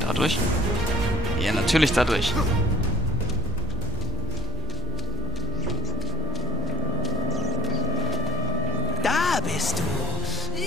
Dadurch? Ja, natürlich dadurch. Da bist du.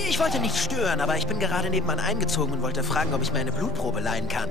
Ich wollte nicht stören, aber ich bin gerade nebenan eingezogen und wollte fragen, ob ich mir eine Blutprobe leihen kann.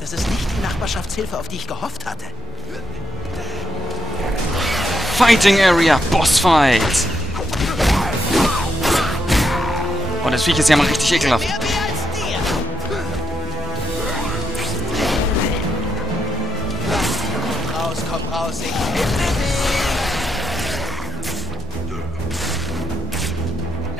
Das ist nicht die Nachbarschaftshilfe, auf die ich gehofft hatte. Fighting Area Boss Fight. Oh, das Viech ist ja mal richtig ekelhaft. Komm raus, komm raus, ich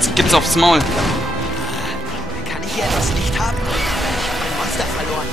Jetzt gibt's aufs Maul. Kann ich hier etwas nicht haben? Ich habe ein Monster verloren.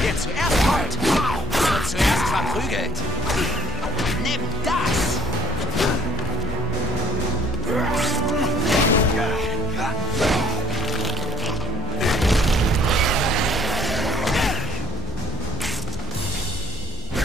Wer zuerst kommt, wird zuerst verprügelt. Nimm das!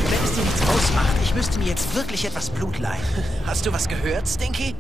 Wenn es dir nichts ausmacht, ich müsste mir jetzt wirklich etwas Blut leihen. Hast du was gehört, Stinky?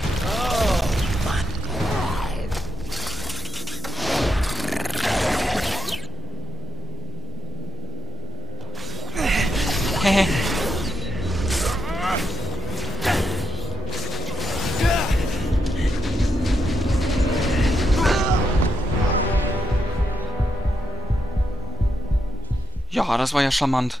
Ja, das war ja charmant.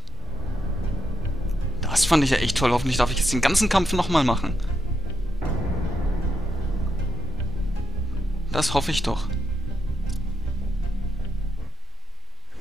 Das fand ich ja echt toll. Hoffentlich darf ich jetzt den ganzen Kampf nochmal machen. Das hoffe ich doch.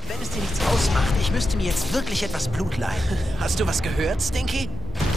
Wenn es dir nichts ausmacht, ich müsste mir jetzt wirklich etwas Blut leihen. Hast du was gehört, Stinky?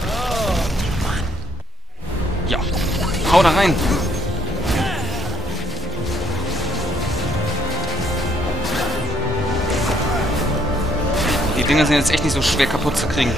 Oh, Mann. Ja. Hau da rein. Dinger sind jetzt echt nicht so schwer kaputt zu kriegen.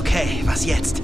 Okay, was jetzt?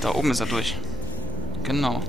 Da oben ist er durch. Genau.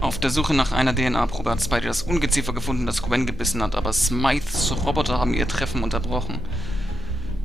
Auf der Suche nach einer DNA-Probe hat Spidey das Ungeziefer gefunden, das Gwen gebissen hat, aber Smythes Roboter haben ihr Treffen unterbrochen.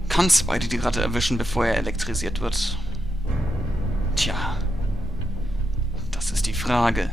Kann Spidey die Ratte erwischen, bevor er elektrisiert wird? Tja. Das ist die Frage.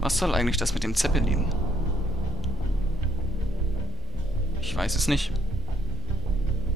Was soll eigentlich das mit dem Zeppelin? Ich weiß es nicht.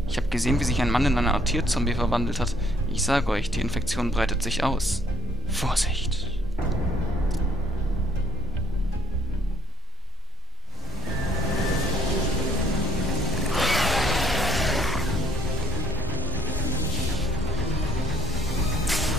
Ich habe gesehen, wie sich ein Mann in eine Art Tierzombie verwandelt hat. Ich sage euch, die Infektion breitet sich aus. Vorsicht.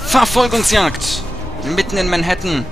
Verfolgungsjagd! Mitten in Manhattan.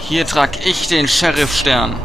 Hier trag ich den Sheriff-Stern.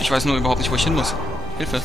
Ich weiß nur überhaupt nicht, wo ich hin muss. Hilfe.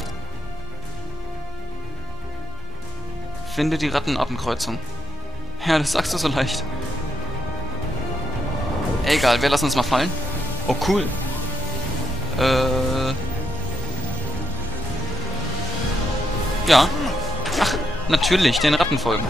Finde die Rattenappenkreuzung. Ja, das sagst du so leicht. Egal, wir lassen uns mal fallen. Oh, cool. Äh... Ja. Ach, natürlich, den Ratten folgen.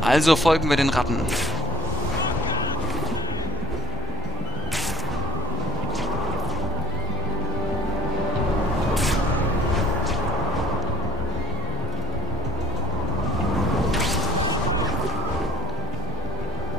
Also folgen wir den Ratten.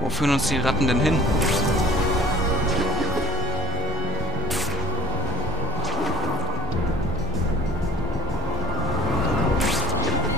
Wo führen uns die Ratten denn hin?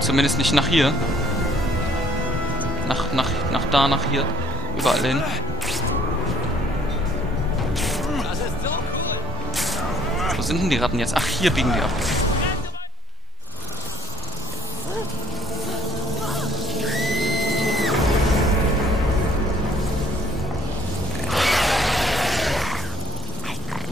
Zumindest nicht nach hier. Nach nach, nach, da, nach hier. Überall hin. Wo sind denn die Ratten jetzt? Ach, hier biegen die ab.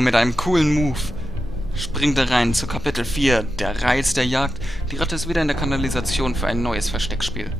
Mit einem coolen Move springt er rein zu Kapitel 4, der Reiz der Jagd. Die Ratte ist wieder in der Kanalisation für ein neues Versteckspiel.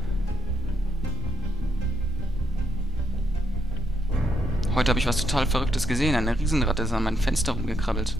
Heute habe ich was total Verrücktes gesehen. Eine Riesenratte ist an mein Fenster rumgekrabbelt.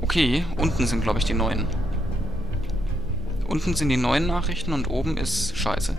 Okay, unten sind, glaube ich, die neuen. Unten sind die neuen Nachrichten und oben ist Scheiße.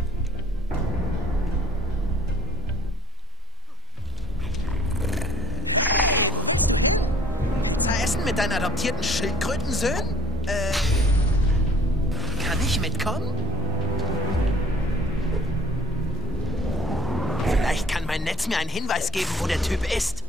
Schildkrötensöhnen? Äh, kann ich mitkommen? Vielleicht kann mein Netz mir einen Hinweis geben, wo der Typ ist.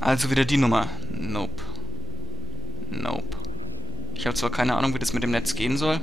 Also wieder die Nummer. Nope. Nope. Ich habe zwar keine Ahnung, wie das mit dem Netz gehen soll,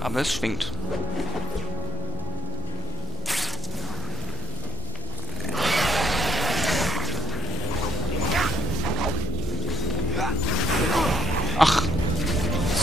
aber es schwingt.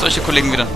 Solche Kollegen wieder.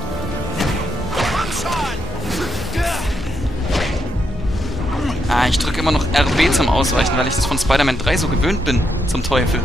Ah, ich drücke immer noch RB zum Ausweichen, weil ich das von Spider-Man 3 so gewöhnt bin. Zum Teufel.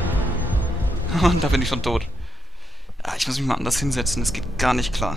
Und da bin ich schon tot. Ah, ich muss mich mal anders hinsetzen, das geht gar nicht klar.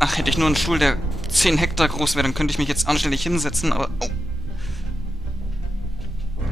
Ach, hätte ich nur einen Stuhl, der 10 Hektar groß wäre, dann könnte ich mich jetzt anständig hinsetzen, aber... Oh.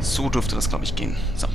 So dürfte das, glaube ich, gehen. So.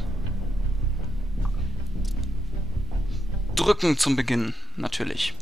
Drücken zum Beginn, natürlich.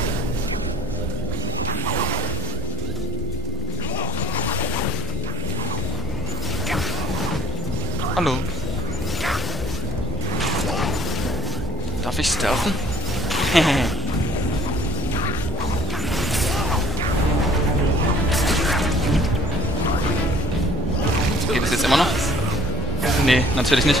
Nee, natürlich nicht.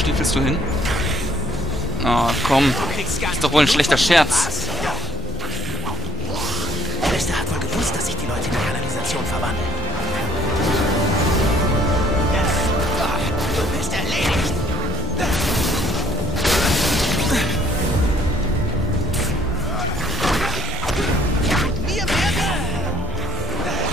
Stiefelst du hin? Oh, komm. Ist doch wohl ein schlechter Scherz.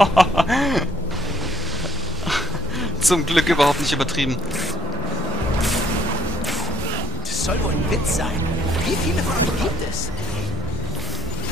Zum Glück überhaupt nicht übertrieben. Das soll wohl ein Witz sein. Wie viele von euch gibt es?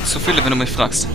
Zu viele, wenn du mich fragst.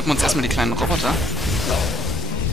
Schnappen uns erstmal die kleinen Roboter.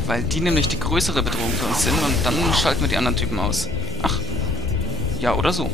Weil die nämlich die größere Bedrohung für uns sind und dann schalten wir die anderen Typen aus. Ach. Ja, oder so.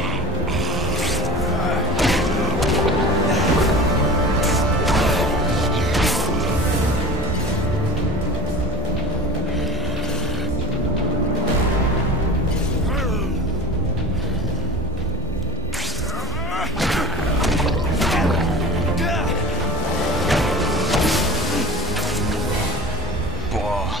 Boah.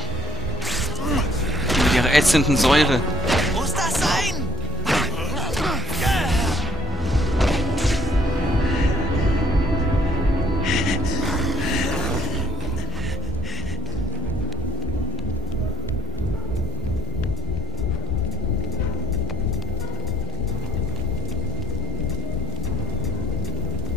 Mit ihrer ätzenden Säure.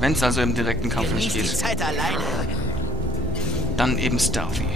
Wenn es also im direkten Kampf nicht geht, dann eben Stealthy.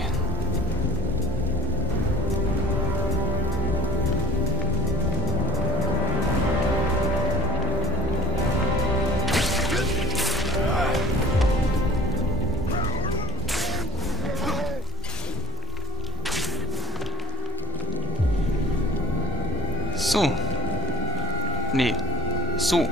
So.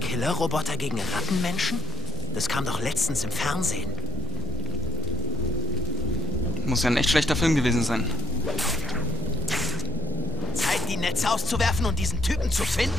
Killerroboter gegen Rattenmenschen? Das kam doch letztens im Fernsehen. Muss ja ein echt schlechter Film gewesen sein. Zeit, die Netze auszuwerfen und diesen Typen zu finden.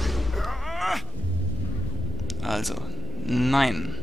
Also, nein.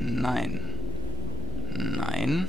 Nein. Nein.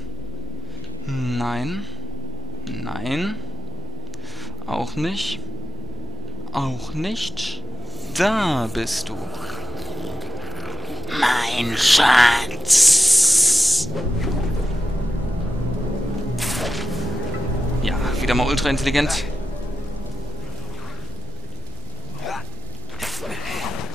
Nein. Nein. Auch nicht. Auch nicht. Da bist du. Mein Schatz. Ja, wieder mal ultra intelligent.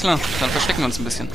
Klar, dann verstecken wir uns ein bisschen.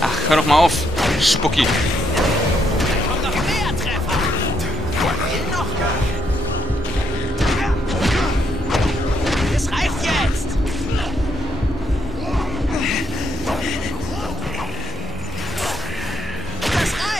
Ach, hör doch mal auf, Spucki.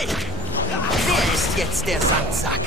Reicht. Wer ist jetzt der Sandsack?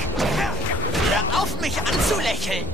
Hör auf, mich anzulächeln.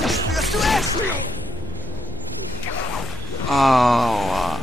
Spürst du es? Aua.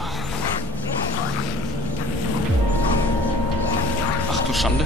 Ach du Schande.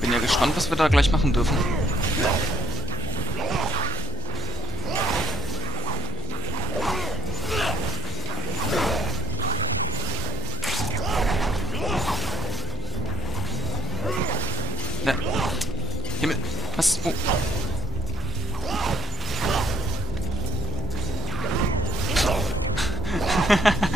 Bin ja gespannt, was wir da gleich machen dürfen.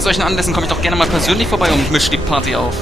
Solchen Anlässen komme ich doch gerne mal persönlich vorbei und mische die Party auf.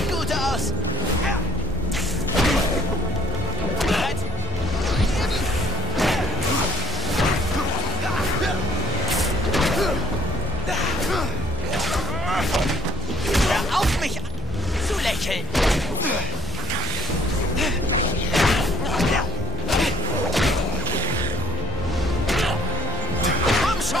Schon!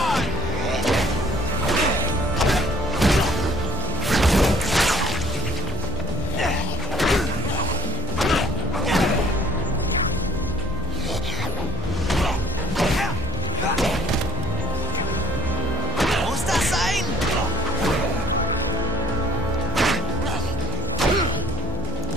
Muss das sein?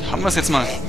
Haben wir es jetzt mal.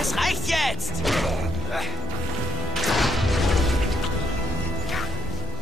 Es? Reicht jetzt!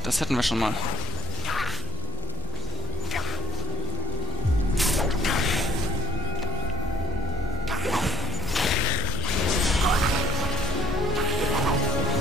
Das hätten wir schon mal.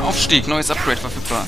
Aufstieg, neues Upgrade verfügbar.